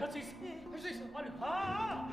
할 수 있어. 할 수 있어. 빨리 가.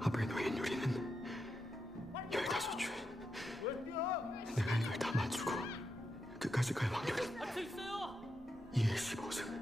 아버의 노인 요리는 열다섯 줄. 내가 이걸 다 맞추고 끝까지 갈 확률은 할 수 있어요. 2의 15승.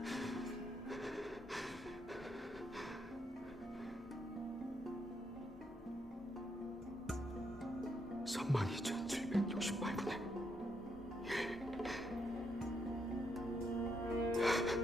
삼만 2,768분의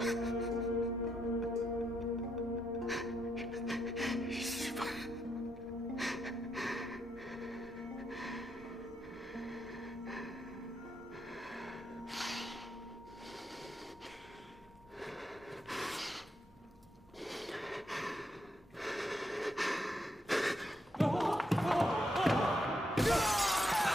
일.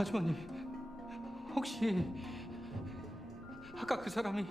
아주머니 혹시 아까 그 사람이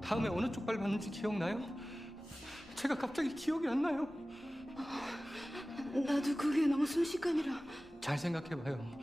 다음에 어느 쪽발 맞는지 기억나요? 제가 갑자기 기억이 안 나요. 나도 그게 너무 순식간이라 잘 생각해봐요.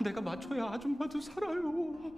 내가 맞춰야 아줌마도 살아요.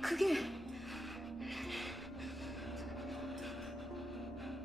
그게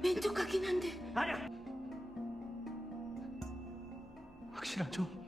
왼쪽 같긴 한데 아니야. 확실하죠?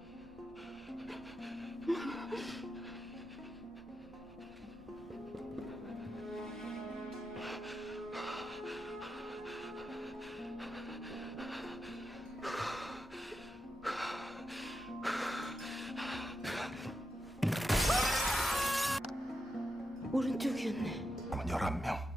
오른쪽이었네. 그러면 11명.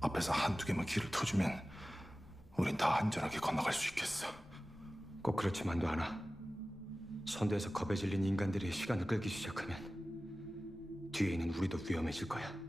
앞에서 한두 개만 길을 터주면 우린 다 안전하게 건너갈 수 있겠어. 꼭 그렇지만도 않아. 선대에서 겁에 질린 인간들이 시간을 끌기 시작하면 뒤에 있는 우리도 위험해질 거야.